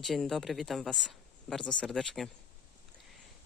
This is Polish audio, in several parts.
Dzień dobry, witam Was bardzo serdecznie.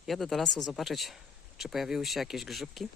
Jadę do lasu zobaczyć, czy pojawiły się jakieś grzybki.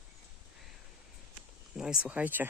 No i słuchajcie,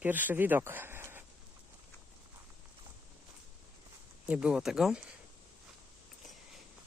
pierwszy widok. Nie było tego.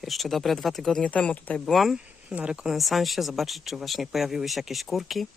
Jeszcze dobre dwa tygodnie temu tutaj byłam na rekonesansie, zobaczyć, czy właśnie pojawiły się jakieś kurki.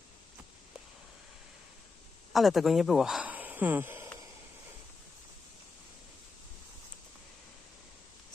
Ale tego nie było. Hmm.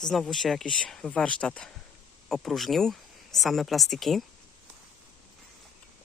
Znowu się jakiś warsztat opróżnił. Same plastiki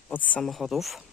od samochodów.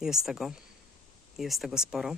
Jest tego, jest tego sporo.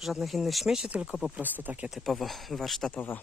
Żadnych innych śmieci, tylko po prostu takie typowo warsztatowe.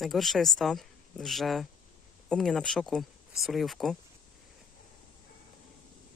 Najgorsze jest to, że u mnie na przoku w Sulejówku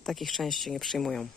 takich części nie przyjmują.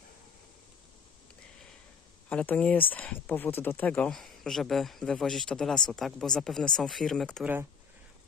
Ale to nie jest powód do tego, żeby wywozić to do lasu, tak? Bo zapewne są firmy, które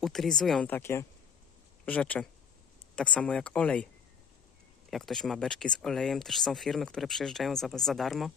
utylizują takie rzeczy. Tak samo jak olej. Jak ktoś ma beczki z olejem, też są firmy, które przyjeżdżają za, za darmo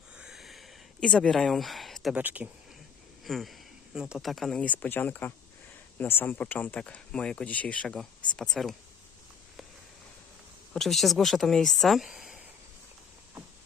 i zabierają te beczki. Hmm. No to taka niespodzianka na sam początek mojego dzisiejszego spaceru. Oczywiście zgłoszę to miejsce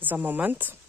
za moment.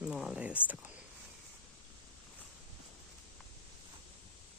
No ale jest tego.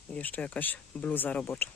Jeszcze jakaś bluza robocza.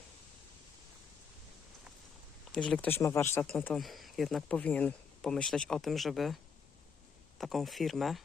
Jeżeli ktoś ma warsztat, no to jednak powinien pomyśleć o tym, żeby taką firmę,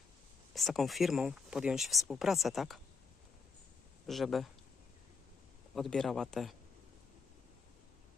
z taką firmą podjąć współpracę, tak? Żeby odbierała te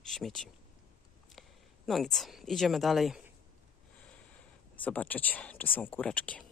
śmieci. No nic, idziemy dalej. Zobaczyć, czy są kureczki.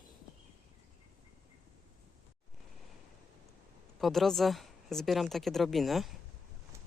Po drodze zbieram takie drobiny,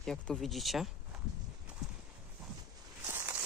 jak tu widzicie.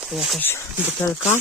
Tu jakaś butelka.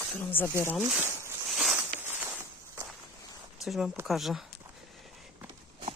Którą zabieram. Coś wam pokażę.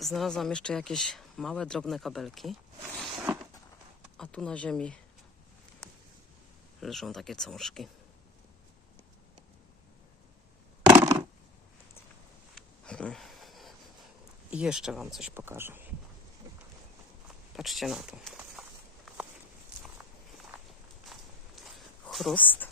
Znalazłam jeszcze jakieś małe, drobne kabelki. A tu na ziemi leżą takie cążki. I jeszcze wam coś pokażę. Patrzcie na to. Chrust.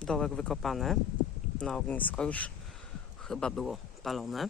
Dołek wykopany na ognisko. Już chyba było palone.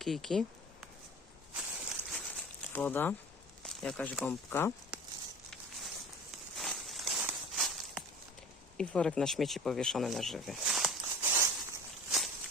kijki, woda, jakaś gąbka i worek na śmieci powieszony na żywie.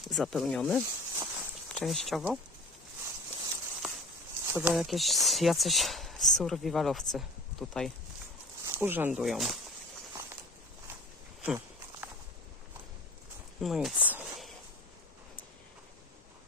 Zapełniony częściowo. Chyba jakieś jacyś survivalowcy tutaj urzędują. Hm. No nic.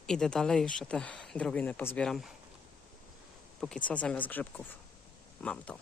Idę dalej, jeszcze te drobiny pozbieram. Póki co zamiast grzybków mam to.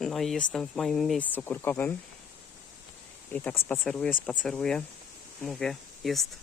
No i jestem w moim miejscu kurkowym. I tak spaceruję, spaceruję. Mówię, jest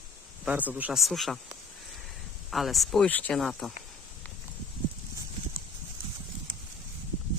bardzo duża susza. Ale spójrzcie na to.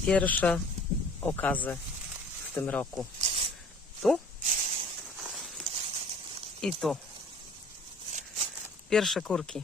Pierwsze okazy w tym roku. Tu i tu. Pierwsze kurki.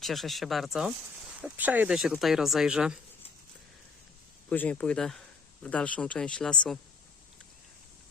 Cieszę się bardzo. Przejdę się tutaj, rozejrzę. Później pójdę w dalszą część lasu.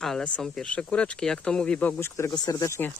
Ale są pierwsze kureczki. Jak to mówi Boguś, którego serdecznie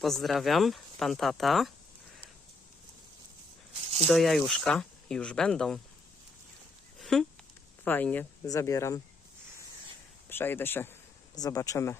pozdrawiam. Pan tata. Do jajuszka już będą. Hm, fajnie, zabieram. Przejdę się. Zobaczymy.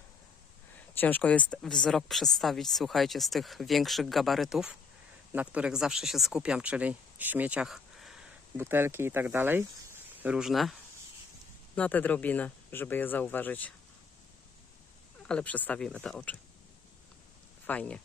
Ciężko jest wzrok przestawić, słuchajcie, z tych większych gabarytów, na których zawsze się skupiam, czyli śmieciach, butelki i tak dalej, różne, na te drobiny, żeby je zauważyć. Ale przestawimy te oczy. Fajnie.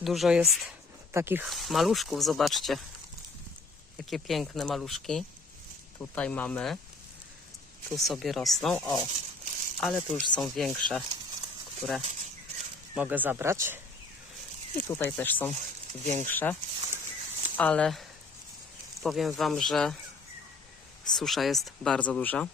Dużo jest takich maluszków, zobaczcie. Jakie piękne maluszki. Tutaj mamy. Tu sobie rosną. O, ale tu już są większe, które mogę zabrać. I tutaj też są większe, ale powiem Wam, że susza jest bardzo duża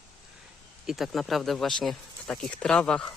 i tak naprawdę właśnie w takich trawach,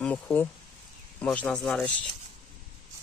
muchu można znaleźć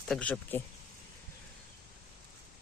te grzybki.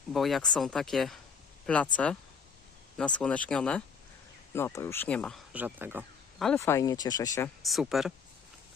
Bo jak są takie place nasłonecznione, no to już nie ma żadnego. Ale fajnie, cieszę się. Super.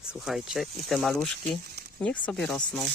Słuchajcie, i te maluszki niech sobie rosną.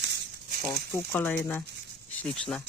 O, tu kolejne, śliczne.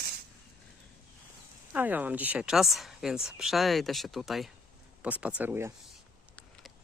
A ja mam dzisiaj czas, więc przejdę się tutaj, pospaceruję.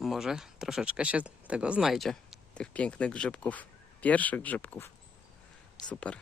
Może troszeczkę się tego znajdzie, tych pięknych grzybków, pierwszych grzybków. Super.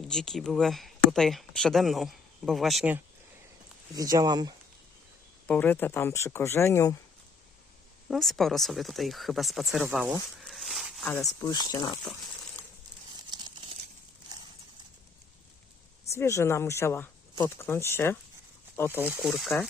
Dziki były tutaj przede mną, bo właśnie widziałam poryte tam przy korzeniu. No sporo sobie tutaj chyba spacerowało, ale spójrzcie na to. Zwierzyna musiała potknąć się o tą kurkę.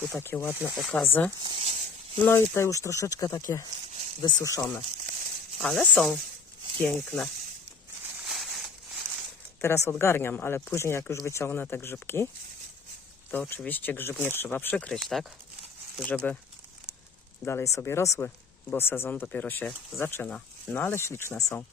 Tu takie ładne okazy. No i te już troszeczkę takie wysuszone. Ale są piękne. Teraz odgarniam, ale później jak już wyciągnę te grzybki, to oczywiście grzybnie trzeba przykryć, tak? Żeby dalej sobie rosły, bo sezon dopiero się zaczyna. No ale śliczne są.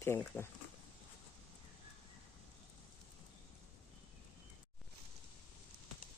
Piękne.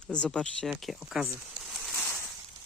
Zobaczcie, jakie okazy.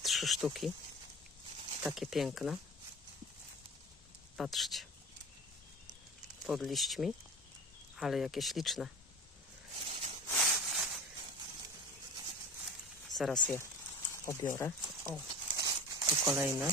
Trzy sztuki. Takie piękne. Patrzcie. Pod liśćmi, ale jakie śliczne. Zaraz je obiorę. O, tu kolejne.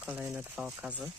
Kolejne dwa okazy.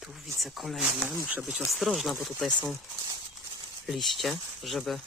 Tu widzę kolejne. Muszę być ostrożna, bo tutaj są liście, żeby.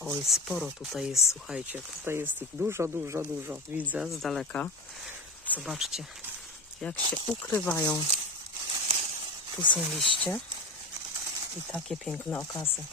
Oj, sporo tutaj jest, słuchajcie. Tutaj jest ich dużo, dużo, dużo. Widzę z daleka. Zobaczcie, jak się ukrywają. Tu są liście i takie piękne okazy.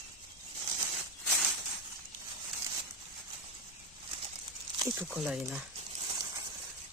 I tu kolejne.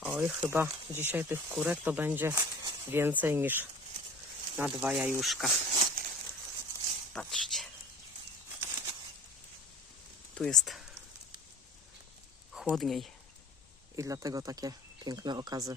Oj, chyba dzisiaj tych kurek to będzie więcej niż na dwa jajuszka. Patrzcie. Tu jest chłodniej i dlatego takie piękne okazy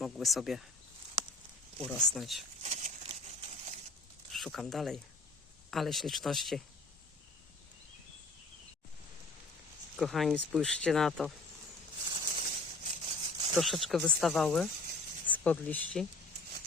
mogły sobie urosnąć. Szukam dalej, ale śliczności. Kochani, spójrzcie na to. Troszeczkę wystawały spod liści.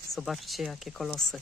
Zobaczcie, jakie kolosy.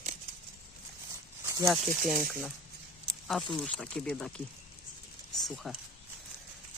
Jakie piękne. A tu już takie biedaki suche.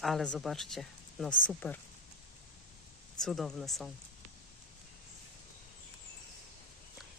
Ale zobaczcie, no super. Cudowne są.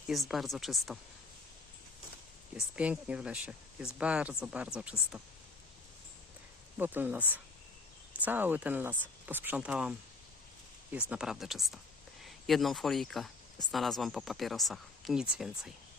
Jest bardzo czysto. Jest pięknie w lesie. Jest bardzo, bardzo czysto. Bo ten las, cały ten las posprzątałam. Jest naprawdę czysto. Jedną folijkę znalazłam po papierosach. Nic więcej.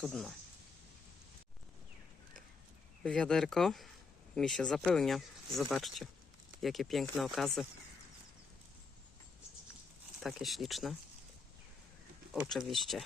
Cudne. Wiaderko mi się zapełnia. Zobaczcie, jakie piękne okazy. Takie śliczne. Oczywiście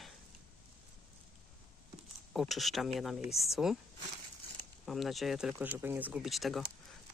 oczyszczam je na miejscu. Mam nadzieję tylko, żeby nie zgubić tego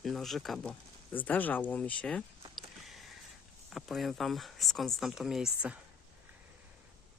nożyka, bo zdarzało mi się. A powiem Wam, skąd znam to miejsce.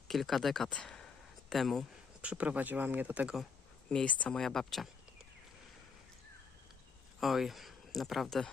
Kilka dekad temu przyprowadziła mnie do tego miejsca moja babcia. Oj, naprawdę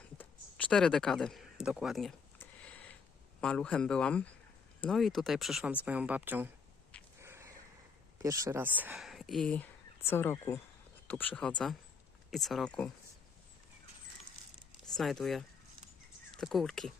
cztery dekady dokładnie. Maluchem byłam. No i tutaj przyszłam z moją babcią pierwszy raz. I co roku tu przychodzę i co roku znajduję te kurki.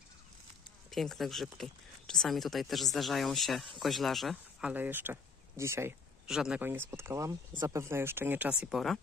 Piękne grzybki. Czasami tutaj też zdarzają się koźlarze, ale jeszcze dzisiaj żadnego nie spotkałam. Zapewne jeszcze nie czas i pora.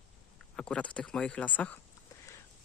Akurat w tych moich lasach.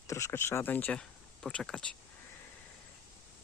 Troszkę trzeba będzie poczekać.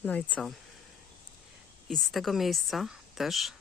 No i co? I z tego miejsca też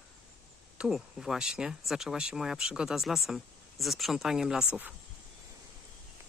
tu właśnie zaczęła się moja przygoda z lasem, ze sprzątaniem lasów.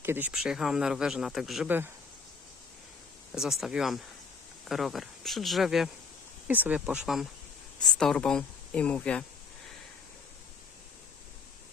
Kiedyś przyjechałam na rowerze na te grzyby. Zostawiłam rower przy drzewie i sobie poszłam z torbą i mówię,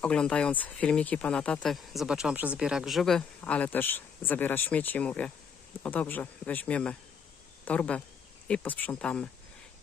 oglądając filmiki pana taty, zobaczyłam, że zbiera grzyby, ale też zabiera śmieci. Mówię, no dobrze, weźmiemy torbę i posprzątamy.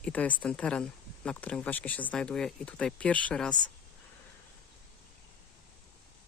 I to jest ten teren, na którym właśnie się znajduję. I tutaj pierwszy raz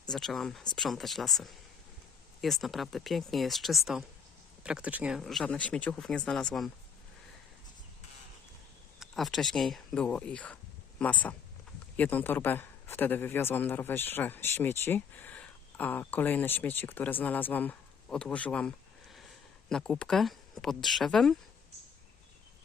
zaczęłam sprzątać lasy. Jest naprawdę pięknie, jest czysto. Praktycznie żadnych śmieciuchów nie znalazłam. A wcześniej było ich masa. Jedną torbę wtedy wywiozłam na rowerze śmieci, a kolejne śmieci, które znalazłam, odłożyłam na kubkę pod drzewem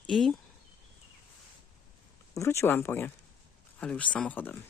i wróciłam po nie, ale już samochodem.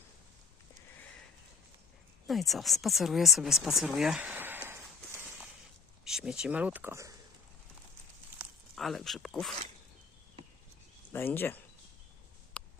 No i co? Spaceruję sobie, spaceruję. Śmieci malutko, ale grzybków będzie.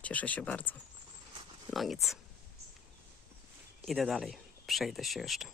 Cieszę się bardzo. No nic. Idę dalej. Przejdę się jeszcze.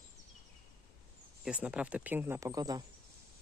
Jest naprawdę piękna pogoda.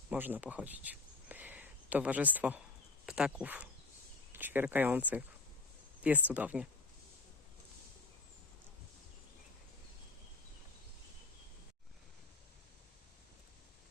Można pochodzić. Towarzystwo ptaków ćwierkających. Jest cudownie.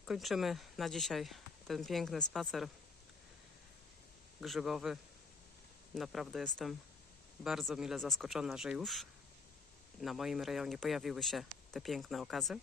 Kończymy na dzisiaj ten piękny spacer grzybowy. Naprawdę jestem bardzo mile zaskoczona, że już na moim rejonie pojawiły się te piękne okazy.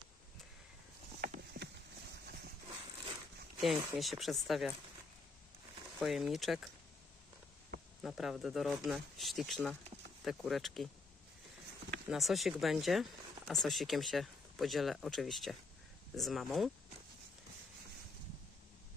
Pięknie się przedstawia pojemniczek. Naprawdę dorodne, śliczne te kureczki. Na sosik będzie, a sosikiem się podzielę oczywiście z mamą.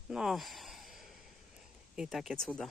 No i takie cuda.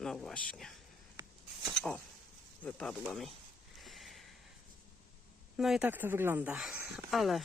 No właśnie. O, wypadła mi. No i tak to wygląda, ale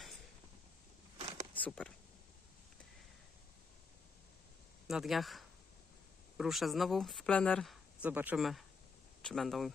super. Na dniach ruszę znowu w plener. Zobaczymy, czy będą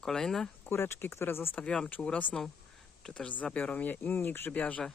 kolejne kureczki, które zostawiłam, czy urosną, czy też zabiorą je inni grzybiarze.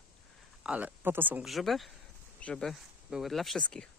Ale po to są grzyby, żeby były dla wszystkich.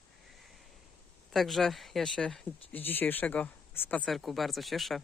Także ja się z dzisiejszego spacerku bardzo cieszę.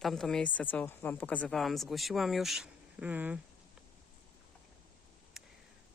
Tamto miejsce, co Wam pokazywałam, zgłosiłam już. Mm.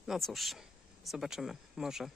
No cóż, zobaczymy. Może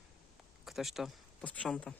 ktoś to posprząta.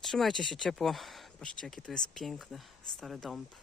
Trzymajcie się ciepło. Patrzcie, jaki tu jest piękny stary dąb.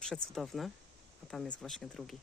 Przecudowny. A tam jest właśnie drugi.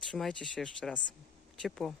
Trzymajcie się jeszcze raz ciepło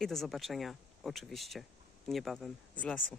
i do zobaczenia oczywiście niebawem z lasu.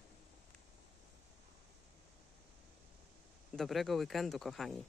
Dobrego weekendu, kochani.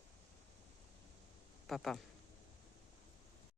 Pa, pa.